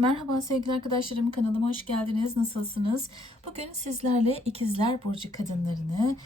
Merhaba sevgili arkadaşlarım kanalıma hoş geldiniz. Nasılsınız? Bugün sizlerle ikizler burcu kadınlarını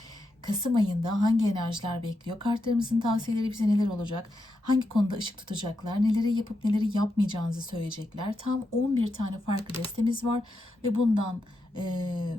Kasım ayında hangi enerjiler bekliyor? Kartlarımızın tavsiyeleri bize neler olacak? Hangi konuda ışık tutacaklar? Neleri yapıp neleri yapmayacağınızı söyleyecekler. Tam 11 tane farklı destemiz var ve bundan eee,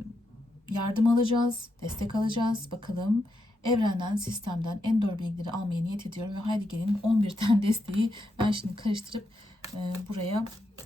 yardım alacağız, destek alacağız. Bakalım evrenden, sistemden en doğru bilgileri almaya niyet ediyorum ve haydi gelin 11 tane desteği ben şimdi karıştırıp eee, buraya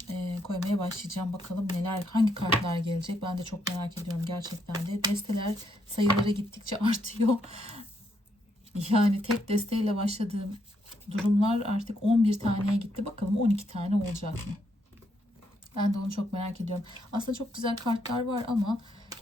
e, koymaya başlayacağım. Bakalım neler, hangi kartlar gelecek. Ben de çok merak ediyorum gerçekten de. Desteler sayıları gittikçe artıyor. Yani tek desteyle başladığım durumlar artık 11 taneye gitti. Bakalım 12 tane olacak mı? Ben de onu çok merak ediyorum. Aslında çok güzel kartlar var ama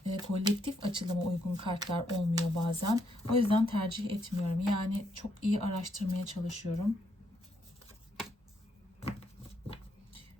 e, kolektif açılıma uygun kartlar olmuyor bazen. O yüzden tercih etmiyorum. Yani çok iyi araştırmaya çalışıyorum.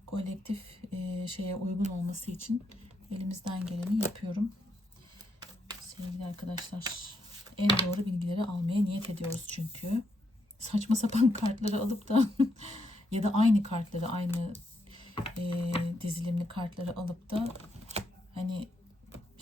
kolektif e, şeye uygun olması için elimizden geleni yapıyorum. Sevgili arkadaşlar, en doğru bilgileri almaya niyet ediyoruz çünkü. Saçma sapan kartları alıp da ya da aynı kartları, aynı e, dizilimli kartları alıp da hani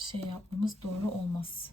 şey yapmamız doğru olmaz.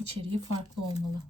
İçeriği farklı olmalı.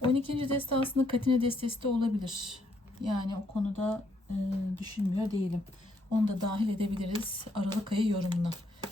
12. deste aslında Katina destesi de olabilir. Yani o konuda e, düşünmüyor değilim. Onu da dahil edebiliriz Aralık ayı yorumuna.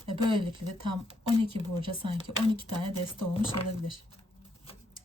Ve böylelikle de tam 12 burca sanki 12 tane deste olmuş olabilir.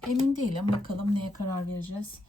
Emin değilim. Bakalım neye karar vereceğiz.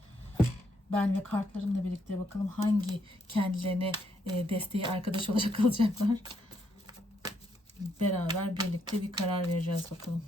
Ben ve kartlarımla birlikte bakalım hangi kendilerine e, desteği arkadaş olarak alacaklar. Beraber birlikte bir karar vereceğiz bakalım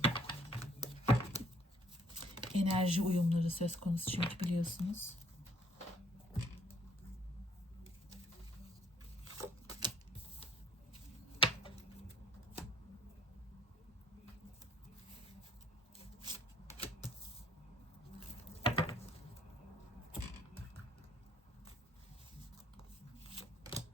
enerji uyumları söz konusu çünkü biliyorsunuz.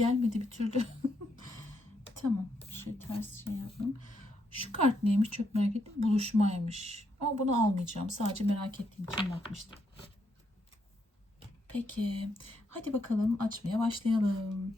Gelmedi bir türlü. tamam. Şu ters şey yapayım. Şu kart neymiş çok merak ettim. Buluşmaymış. Ama bunu almayacağım. Sadece merak ettiğim için bakmıştım. Peki. Hadi bakalım açmaya başlayalım.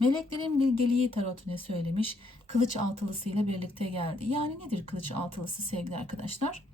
Meleklerin bilgeliği tarotu ne söylemiş? Kılıç altılısıyla birlikte geldi. Yani nedir kılıç altılısı sevgili arkadaşlar?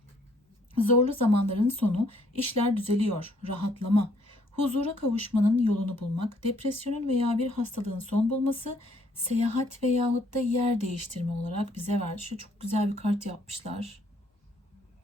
Zorlu zamanların sonu, işler düzeliyor, rahatlama, huzura kavuşmanın yolunu bulmak, depresyonun veya bir hastalığın son bulması, seyahat veyahut da yer değiştirme olarak bize verdi. Şu çok güzel bir kart yapmışlar.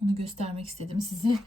Onu göstermek istedim size.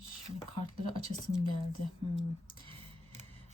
Şimdi kartları açasım geldi. Hmm.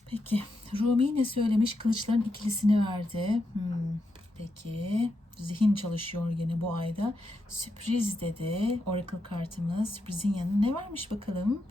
Peki. Rumi ne söylemiş? Kılıçların ikilisini verdi. Hmm. Peki zihin çalışıyor yine bu ayda. Sürpriz dedi Oracle kartımız. Sürprizin yanına ne varmış bakalım.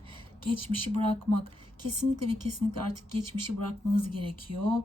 Geçmişi bırakmak. Kesinlikle ve kesinlikle artık geçmişi bırakmanız gerekiyor.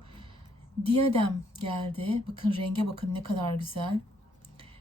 Diadem geldi. Bakın renge bakın ne kadar güzel.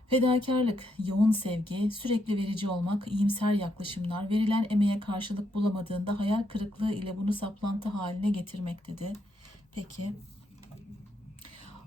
Fedakarlık, yoğun sevgi, sürekli verici olmak, iyimser yaklaşımlar, verilen emeğe karşılık bulamadığında hayal kırıklığı ile bunu saplantı haline getirmek dedi. Peki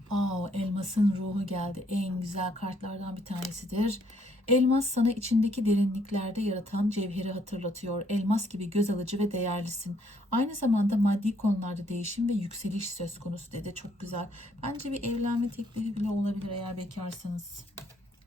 Aa, elmasın ruhu geldi. En güzel kartlardan bir tanesidir. Elmas sana içindeki derinliklerde yaratan cevheri hatırlatıyor. Elmas gibi göz alıcı ve değerlisin. Aynı zamanda maddi konularda değişim ve yükseliş söz konusu dedi. Çok güzel. Bence bir evlenme teklifi bile olabilir eğer bekarsanız.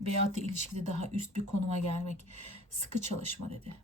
Veyahut da ilişkide daha üst bir konuma gelmek. Sıkı çalışma dedi.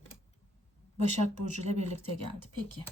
Başak Burcu ile birlikte geldi. Peki.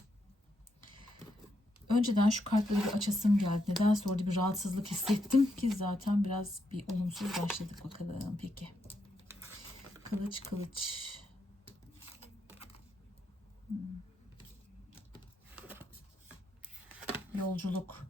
Önceden şu kartları bir açasım geldi. Nedense orada bir rahatsızlık hissettim ki zaten biraz bir olumsuz başladık bakalım. Peki. Kılıç kılıç. Hmm. Yolculuk.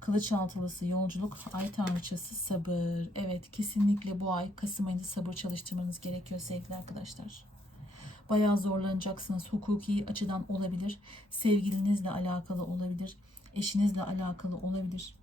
Kılıç altılısı yolculuk. Ay tanrıçası sabır. Evet kesinlikle bu ay Kasım ayında sabır çalıştırmanız gerekiyor sevgili arkadaşlar. Bayağı zorlanacaksınız. Hukuki açıdan olabilir. Sevgilinizle alakalı olabilir. Eşinizle alakalı olabilir.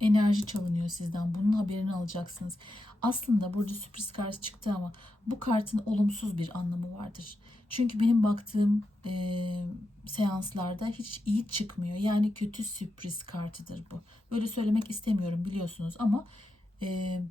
Enerji çalınıyor sizden. Bunun haberini alacaksınız. Aslında burada sürpriz kartı çıktı ama bu kartın olumsuz bir anlamı vardır. Çünkü benim baktığım e, seanslarda hiç iyi çıkmıyor. Yani kötü sürpriz kartıdır bu. Böyle söylemek istemiyorum biliyorsunuz ama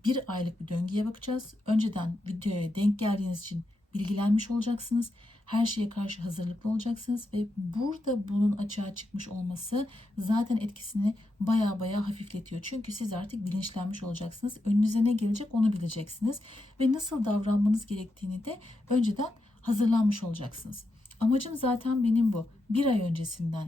bir aylık bir döngüye bakacağız. Önceden videoya denk geldiğiniz için bilgilenmiş olacaksınız. Her şeye karşı hazırlıklı olacaksınız ve burada bunun açığa çıkmış olması zaten etkisini baya baya hafifletiyor. Çünkü siz artık bilinçlenmiş olacaksınız. Önünüze ne gelecek onu bileceksiniz ve nasıl davranmanız gerektiğini de önceden hazırlanmış olacaksınız. Amacım zaten benim bu. Bir ay öncesinden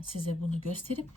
size bunu gösterip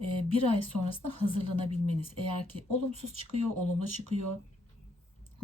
bir ay sonrasında hazırlanabilmeniz. Eğer ki olumsuz çıkıyor, olumlu çıkıyor.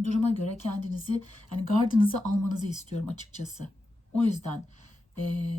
Duruma göre kendinizi yani gardınızı almanızı istiyorum açıkçası. O yüzden e,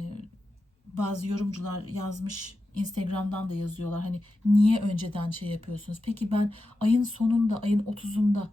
bazı yorumcular yazmış Instagram'dan da yazıyorlar hani niye önceden şey yapıyorsunuz? Peki ben ayın sonunda ayın 30'unda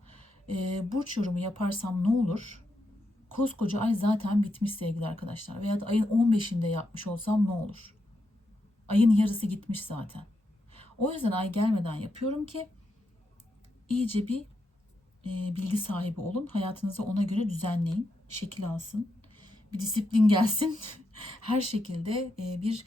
e, burç yorumu yaparsam ne olur? Koskoca ay zaten bitmiş sevgili arkadaşlar. Veya da ayın 15'inde yapmış olsam ne olur? Ayın yarısı gitmiş zaten. O yüzden ay gelmeden yapıyorum ki iyice bir e, bilgi sahibi olun. Hayatınızı ona göre düzenleyin. Şekil alsın. Bir disiplin gelsin. Her şekilde e, bir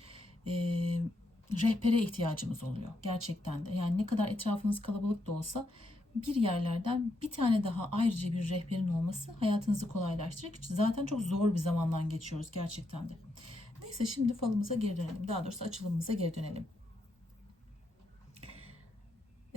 e, rehbere ihtiyacımız oluyor. Gerçekten de. Yani ne kadar etrafınız kalabalık da olsa bir yerlerden bir tane daha ayrıca bir rehberin olması hayatınızı kolaylaştırır. Zaten çok zor bir zamandan geçiyoruz gerçekten de. Neyse şimdi falımıza geri dönelim. Daha doğrusu açılımımıza geri dönelim.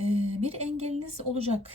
Ee, bir engeliniz olacak.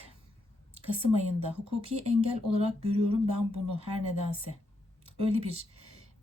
Kasım ayında hukuki engel olarak görüyorum ben bunu her nedense. Öyle bir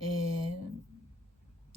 e,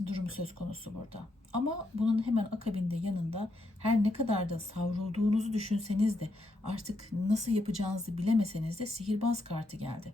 durum söz konusu burada. Ama bunun hemen akabinde yanında her ne kadar da savrulduğunuzu düşünseniz de artık nasıl yapacağınızı bilemeseniz de sihirbaz kartı geldi.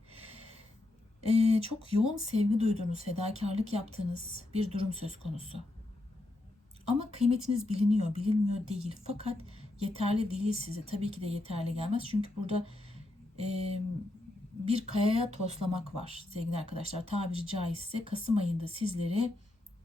Ee, çok yoğun sevgi duyduğunuz, fedakarlık yaptığınız bir durum söz konusu. Ama kıymetiniz biliniyor, bilinmiyor değil. Fakat yeterli değil size. Tabii ki de yeterli gelmez. Çünkü burada e, bir kayaya toslamak var sevgili arkadaşlar. Tabiri caizse Kasım ayında sizleri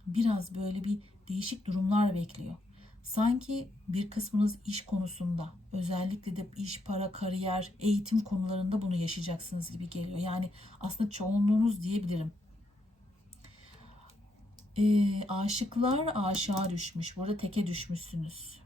biraz böyle bir değişik durumlar bekliyor. Sanki bir kısmınız iş konusunda, özellikle de iş, para, kariyer, eğitim konularında bunu yaşayacaksınız gibi geliyor. Yani aslında çoğunluğunuz diyebilirim. E, aşıklar aşağı düşmüş. Burada teke düşmüşsünüz.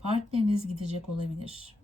Partneriniz gidecek olabilir.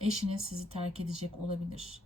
Eşiniz sizi terk edecek olabilir.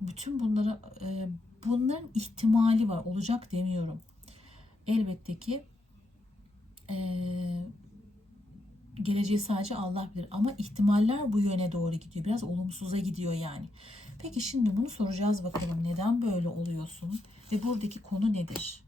Bütün bunlara e, bunların ihtimali var. Olacak demiyorum. Elbette ki e, geleceği sadece Allah bilir. Ama ihtimaller bu yöne doğru gidiyor. Biraz olumsuza gidiyor yani. Peki şimdi bunu soracağız bakalım. Neden böyle oluyorsun? Ve buradaki konu nedir?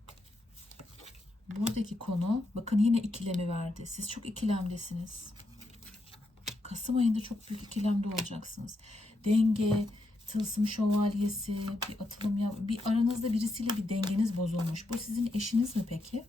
Buradaki konu bakın yine ikilemi verdi. Siz çok ikilemdesiniz. Kasım ayında çok büyük ikilemde olacaksınız. Denge, tılsım şövalyesi, bir atılım ya bir aranızda birisiyle bir dengeniz bozulmuş. Bu sizin eşiniz mi peki?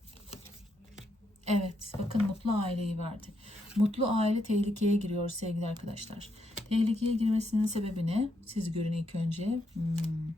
Evet, bakın mutlu aileyi verdi. Mutlu aile tehlikeye giriyor sevgili arkadaşlar. Tehlikeye girmesinin sebebi ne? Siz görün ilk önce. Hmm.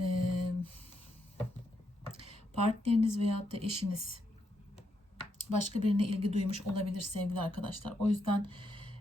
Ee, partneriniz veyahut da eşiniz başka birine ilgi duymuş olabilir sevgili arkadaşlar. O yüzden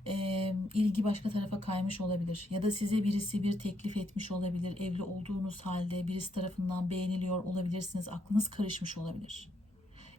e, ilgi başka tarafa kaymış olabilir. Ya da size birisi bir teklif etmiş olabilir. Evli olduğunuz halde birisi tarafından beğeniliyor olabilirsiniz. Aklınız karışmış olabilir.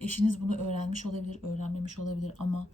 Eşiniz bunu öğrenmiş olabilir, öğrenmemiş olabilir ama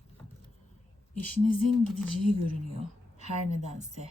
eşinizin gideceği görünüyor. Her nedense.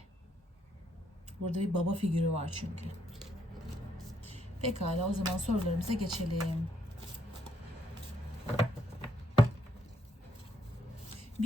Burada bir baba figürü var çünkü. Pekala o zaman sorularımıza geçelim.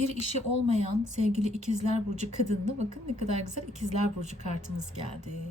Bir işi olmayan sevgili ikizler burcu kadınına bakın ne kadar güzel ikizler burcu kartımız geldi.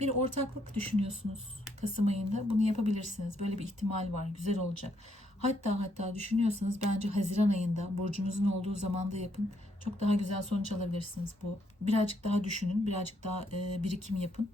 Bir ortaklık düşünüyorsunuz Kasım ayında. Bunu yapabilirsiniz. Böyle bir ihtimal var. Güzel olacak. Hatta hatta düşünüyorsanız bence Haziran ayında burcunuzun olduğu zamanda yapın. Çok daha güzel sonuç alabilirsiniz bu. Birazcık daha düşünün. Birazcık daha e, birikim yapın.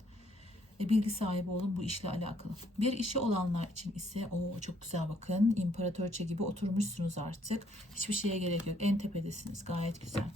E, bilgi sahibi olun bu işle alakalı. Bir işi olanlar için ise o çok güzel bakın. İmparatorça gibi oturmuşsunuz artık. Hiçbir şeye gerek yok. En tepedesiniz. Gayet güzel.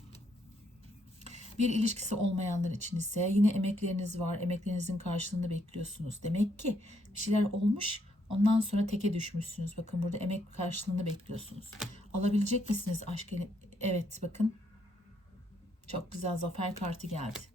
Bir ilişkisi olmayanlar için ise yine emekleriniz var. Emeklerinizin karşılığını bekliyorsunuz. Demek ki bir şeyler olmuş. Ondan sonra teke düşmüşsünüz. Bakın burada emek karşılığını bekliyorsunuz. Alabilecek misiniz aşk? Evet bakın. Çok güzel zafer kartı geldi.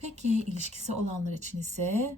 Peki ilişkisi olanlar için ise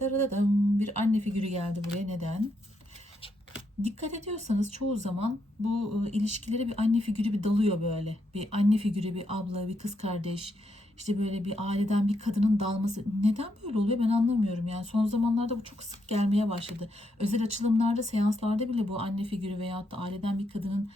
daradadım, bir anne figürü geldi buraya. Neden? Dikkat ediyorsanız çoğu zaman bu e, ilişkilere bir anne figürü bir dalıyor böyle. Bir anne figürü, bir abla, bir kız kardeş. işte böyle bir aileden bir kadının dalması. Neden böyle oluyor ben anlamıyorum. Yani son zamanlarda bu çok sık gelmeye başladı. Özel açılımlarda, seanslarda bile bu anne figürü veyahut da aileden bir kadının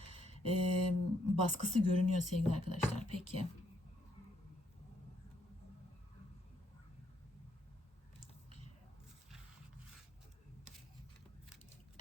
e, baskısı görünüyor sevgili arkadaşlar. Peki.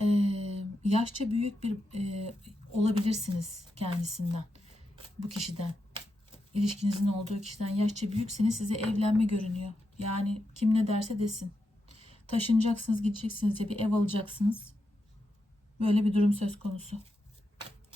Ee, yaşça büyük bir e, olabilirsiniz kendisinden, bu kişiden. İlişkinizin olduğu kişiden yaşça büyükseniz size evlenme görünüyor. Yani kim ne derse desin. Taşınacaksınız, gideceksiniz ya bir ev alacaksınız. Böyle bir durum söz konusu.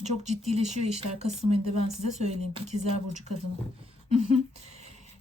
Çok ciddileşiyor işler Kasım ayında ben size söyleyeyim. İkizler Burcu kadını.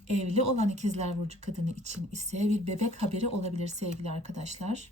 Evli olan ikizler Burcu kadını için ise bir bebek haberi olabilir sevgili arkadaşlar.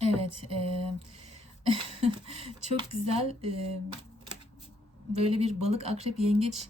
Evet, e, çok güzel e, böyle bir balık, akrep, yengeç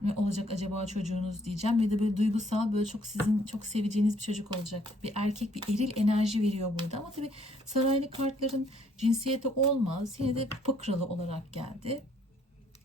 mi olacak acaba çocuğunuz diyeceğim. Ve de böyle duygusal, böyle çok sizin çok seveceğiniz bir çocuk olacak. Bir erkek, bir eril enerji veriyor burada. Ama tabii saraylı kartların cinsiyeti olmaz. Yine de kupa kralı olarak geldi.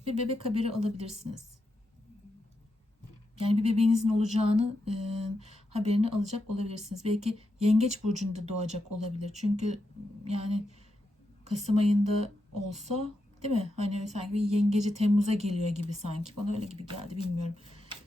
Bir bebek haberi alabilirsiniz. Yani bir bebeğinizin olacağını e, haberini alacak olabilirsiniz. Belki yengeç burcunda doğacak olabilir. Çünkü yani Kasım ayında olsa değil mi? Hani sanki bir yengeci Temmuz'a geliyor gibi sanki. Bana öyle gibi geldi bilmiyorum.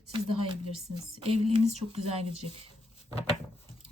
Siz daha iyi bilirsiniz. Evliliğiniz çok güzel gidecek.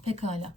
Pekala.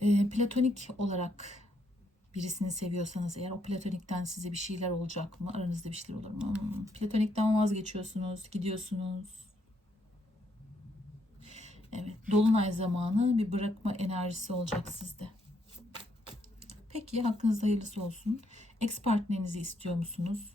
E, platonik olarak birisini seviyorsanız eğer o platonikten size bir şeyler olacak mı? Aranızda bir şeyler olur mu? Hmm, Platonikten vazgeçiyorsunuz, gidiyorsunuz. Evet, dolunay zamanı bir bırakma enerjisi olacak sizde. Peki hakkınızda hayırlısı olsun. Ex partnerinizi istiyor musunuz?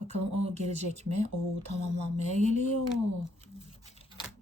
Bakalım o gelecek mi? O tamamlanmaya geliyor.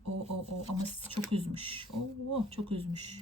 O o o ama sizi çok üzmüş. Oo çok üzmüş.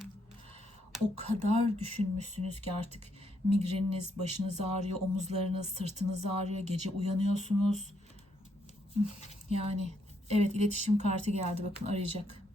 O kadar düşünmüşsünüz ki artık migreniniz, başınız ağrıyor, omuzlarınız, sırtınız ağrıyor, gece uyanıyorsunuz. Yani evet iletişim kartı geldi bakın arayacak.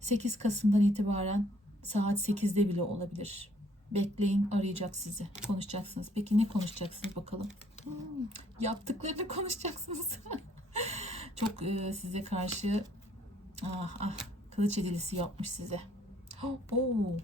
8 Kasım'dan itibaren saat 8'de bile olabilir. Bekleyin arayacak sizi. Konuşacaksınız. Peki ne konuşacaksınız bakalım? Hmm, yaptıklarını konuşacaksınız. Çok e, size karşı ah ah kılıç edilisi yapmış size. Oh, oh.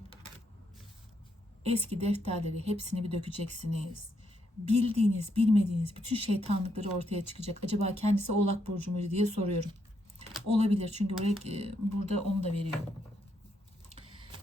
Eski defterleri hepsini bir dökeceksiniz. Bildiğiniz, bilmediğiniz bütün şeytanlıkları ortaya çıkacak. Acaba kendisi Oğlak Burcu muydu diye soruyorum. Olabilir çünkü buraya, e, burada onu da veriyor.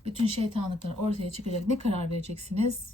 Bütün şeytanlıklar ortaya çıkacak. Ne karar vereceksiniz?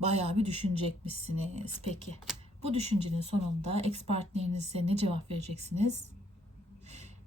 Bayağı bir düşünecekmişsiniz. Peki. Bu düşüncenin sonunda ex partnerinize ne cevap vereceksiniz?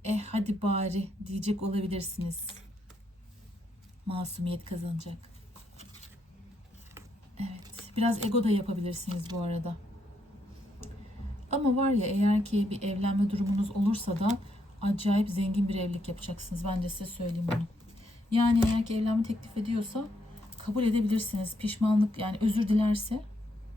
Eh hadi bari diyecek olabilirsiniz. Masumiyet kazanacak. Evet. Biraz ego da yapabilirsiniz bu arada. Ama var ya eğer ki bir evlenme durumunuz olursa da acayip zengin bir evlilik yapacaksınız. Bence size söyleyeyim bunu. Yani eğer ki evlenme teklif ediyorsa kabul edebilirsiniz. Pişmanlık yani özür dilerse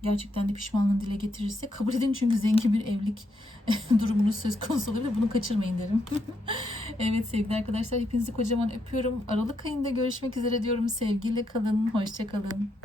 gerçekten de pişmanlığını dile getirirse kabul edin çünkü zengin bir evlilik durumunuz söz konusu olabilir. Bunu kaçırmayın derim. evet sevgili arkadaşlar hepinizi kocaman öpüyorum. Aralık ayında görüşmek üzere diyorum. Sevgiyle kalın. Hoşça kalın.